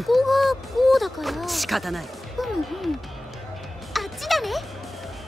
こがこうだから。仕方ない。うんうん。あっちだね。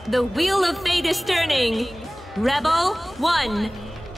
The wheel of fate is turning. Rebel 1.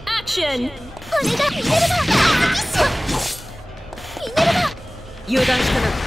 Action! これがミネルヴァアスキッシュミネルヴァ油断したな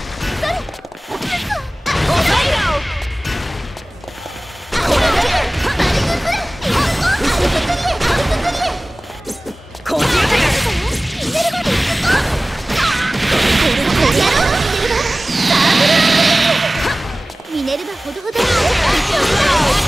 寝ればほどほどにね。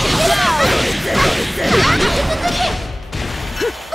ミネルヴァ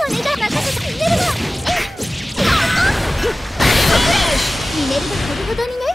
俺が任せたミネルヴァミネルヴァほどほどにね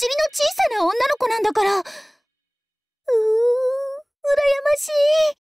尻の小さな女の子なんだから。うー羨ましい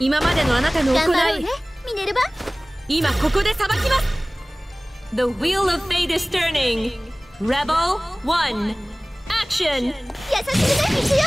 今までのあなたの行いね、ミネルヴァ今ここで裁きます The wheel of fate is turning. Rebel 1. Action! 優しくね行くよ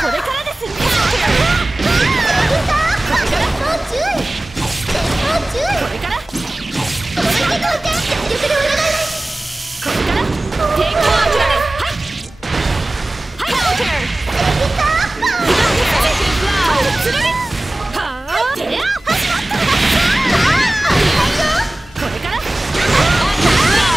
これからです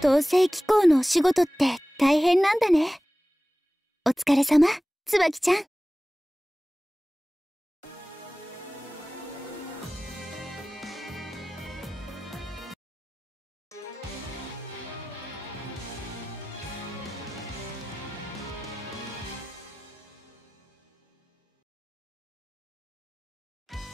統制機構のお仕事って大変なんだね。お疲れ様椿ちゃん。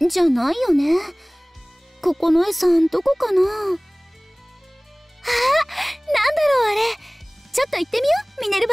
イカルがじゃないよね。ここの絵さんどこかな？あなんだろうあれ。ちょっと行ってみよう。ミネルヴ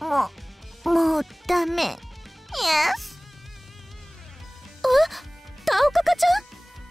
ァもう、もうダメ。イエス。タオカカちゃん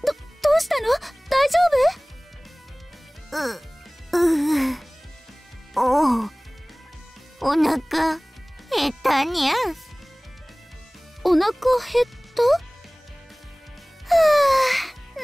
どどうしたの？大丈夫？う、うう。おう。お腹、減ったにゃす。お腹減った？は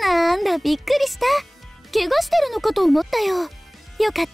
あなんだびっくりした怪我してるのかと思ったよよかったよ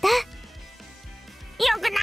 くないにゃ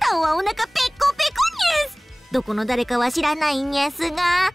す。タオはお腹ペコペコにゃす。どこの誰かは知らないにゃすが。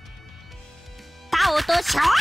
タオと勝負にゃ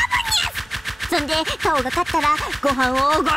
す。そんで、タオが勝ったら、ご飯をおごるにゃ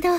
けど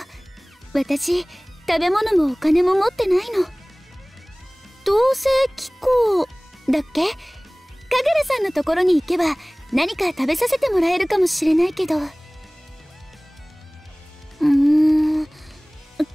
私食べ物もお金も持ってないの。同性機構だっけ？かぐらさんのところに行けば何か食べさせてもらえるかもしれないけど。うーん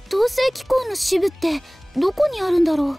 統制機構の支部ってどこにあるんだろ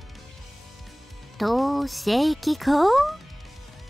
う？統制機構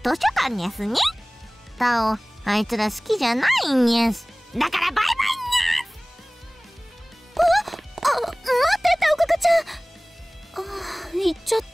図書館にゃすね。タオあいつら好きじゃないんにゃす。だからバイバイ！行っちゃった。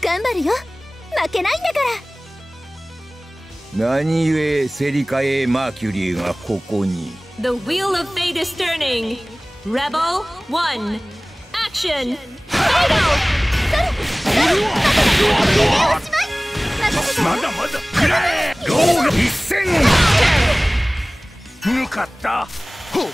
頑張るよ。負けないんだから。何故セリカエマーキュリーがここに？The wheel of fate is turning. Rebel 1. Action! まだまだくらえロール一戦向かったほう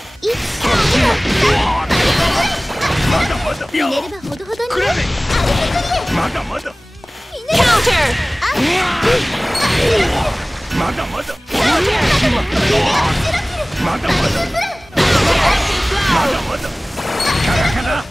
まだまだ入れればほどほどにくらえまだまだ Counter! まだまだ。まだまだ。まだまだ。カラカラ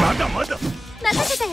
まだまだ。任せたよ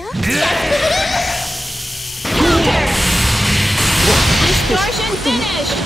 Distortion finished!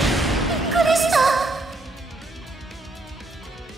びっくりした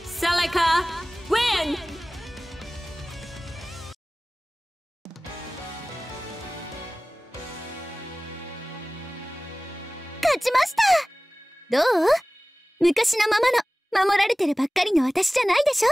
セレカちました。どう？昔のままの守られてるばっかりの私じゃないでしょ？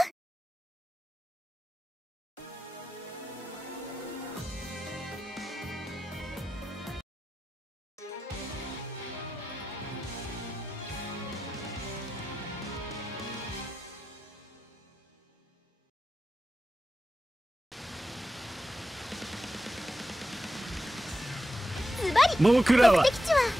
ズバリ。僕らは。目的地は？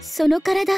その体。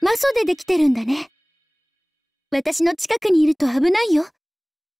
マソでできてるんだね。私の近くにいると危ないよ。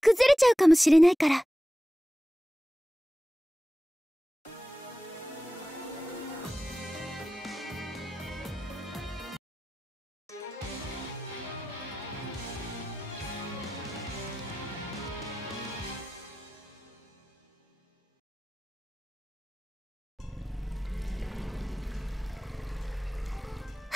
崩れちゃうかもしれないから。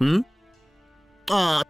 んん？あーっ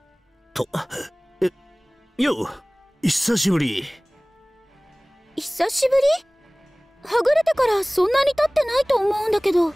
とえよう久しぶり。久しぶり？はぐれてからそんなに経ってないと思うんだけど。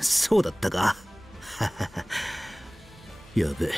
そうだったか？やべえ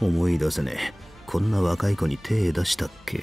思い出せねえ。こんな若い子に手出したっけ？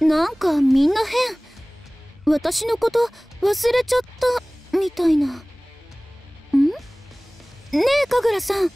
なんかみんな変。私のこと忘れちゃったみたいな。んねえ神楽さん。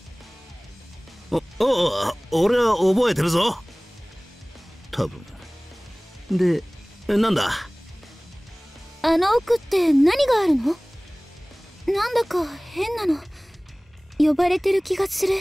おおう俺は覚えてるぞ。多分。でなんだ？あの奥って何があるの？なんだか変なの。呼ばれてる気がする。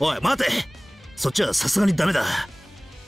おい待て。そっちはさすがにダメだ。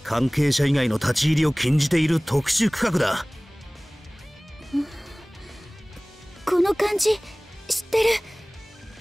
関係者以外の立ち入りを禁じている特殊区画だ。この感じ知ってる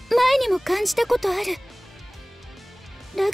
前にも感じたことあるラグ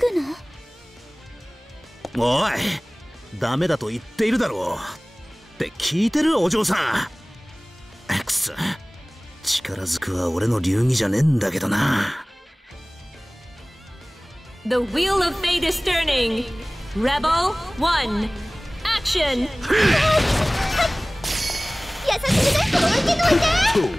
ナおいダメだと言っているだろうって聞いてるお嬢さんくそ力ずくは俺の流儀じゃねえんだけどな The wheel of fate is turning. Rebel 1. Action!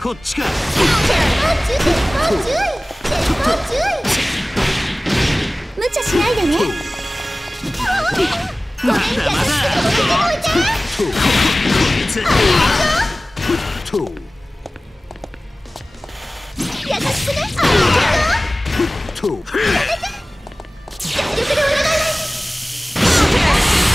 こっちか。無茶しないでねまだまだと優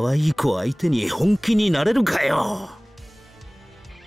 可愛い子相手に本気になれるかよ。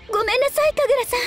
ごめんなさい神楽さ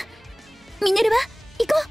ん。ミネルヴァ行こ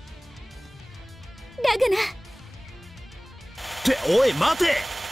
う。ラグナ。っておい待て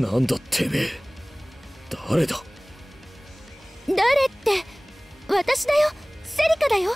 ななんだてめえ。誰だ？誰って私だよ。セリカだよ。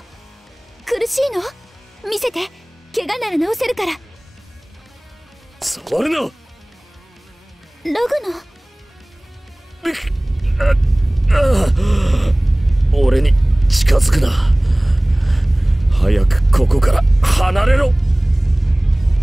苦しいの？見せて。怪我なら治せるから。触るな！ラグナ俺に近づくな。早くここから離れろ。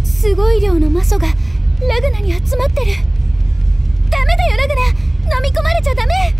すごい量の魔素がラグナに集まってるダメだよラグナ飲み込まれちゃダメ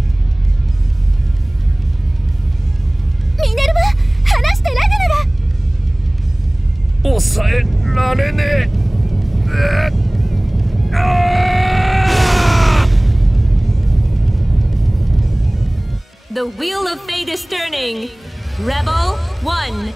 ミネルヴァ離してラグナが抑えられねええあ The wheel of fate is turning. Rebel 1.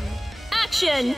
Action!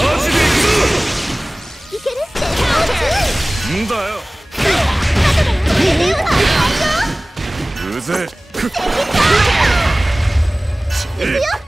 マジでいけるって行くんだようぜ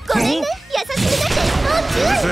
ごめんね優しくねもう注意うぜ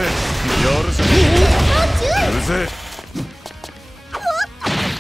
やるじゃもう注意んうぜ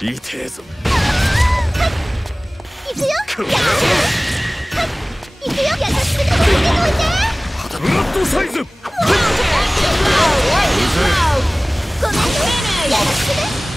痛えぞ行くよこれを行くよ優しくねどいてどいてブラッドサイズうぜごめんね優しくね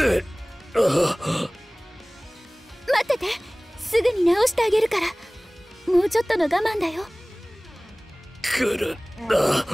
で待ってて。すぐに直してあげるから。もうちょっとの我慢だよ。来る。な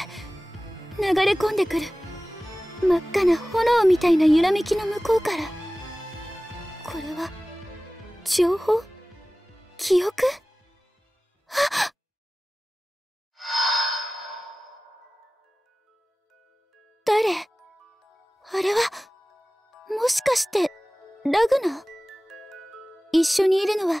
緒にいるのは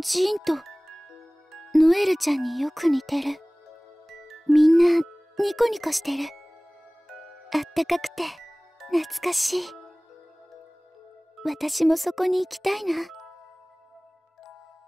ジーンとノエルちゃんによく似てる。みんなニコニコしてる。あったかくて懐かしい。私もそこに行きたいな。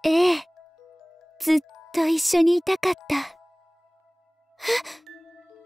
ええ。ずっと一緒にいたかった。え？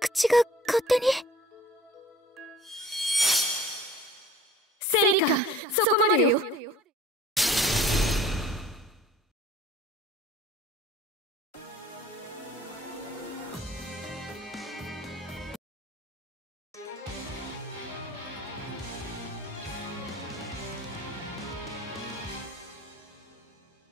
口が勝手に？セリカ、そこまでよ。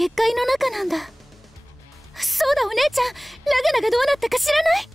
結界の中なんだ。そうだお姉ちゃん。ラグナがどうなったか知らない。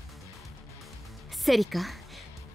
セリカ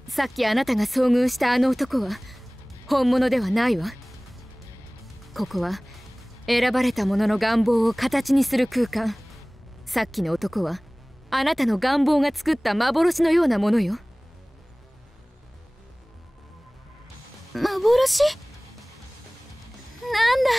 さっきあなたが遭遇したあの男は本物ではないわ。ここは選ばれた者の願望を形にする空間。さっきの男はあなたの願望が作った幻のようなものよ。幻？なんだ。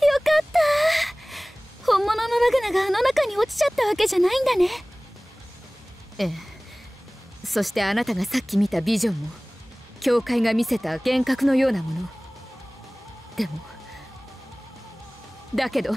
よかった本物のラグナがあの中に落ちちゃったわけじゃないんだね。ええ。そしてあなたがさっき見たビジョンも教会が見せた幻覚のようなもの。でもだけど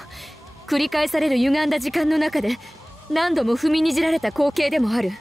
繰り返される歪んだ時間の中で何度も踏みにじられた光景でもある。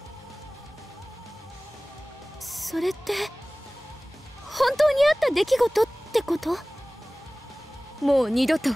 それって本当にあった出来事ってこと？もう二度と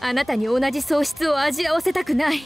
あなたに同じ喪失を味わわせたくない。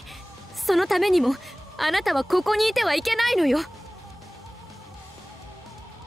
そのためにもあなたはここにいてはいけないのよ。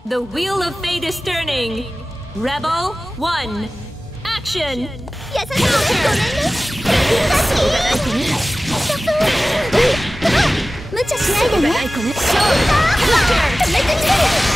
The wheel of fate is turning. Rebel 1 Action. 優しいごめんね無茶しないでねない子ね止めてみせる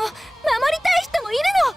も守りたい人もいるの。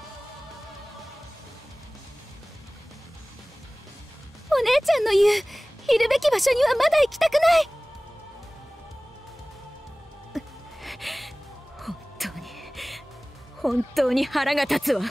お姉ちゃんの言ういるべき場所にはまだ行きたくない。本当に本当に腹が立つわ。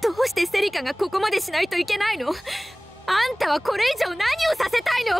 どうしてセリカがここまでしないといけないの？あんたはこれ以上何をさせたいの？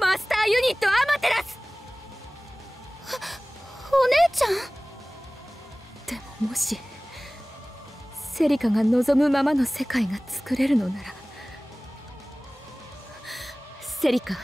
マスターユニットアマテラス。お姉ちゃん？もしセリカが望むままの世界が作れるのならセリカ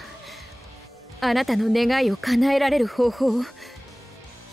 あなたの願いを叶えられる方法を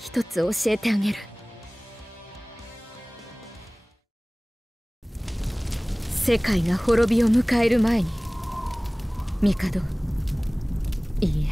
一つ教えてあげる。世界が滅びを迎える前に帝いいえ。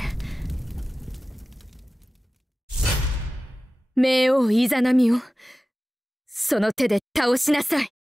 冥王イザナミをその手で倒しなさい。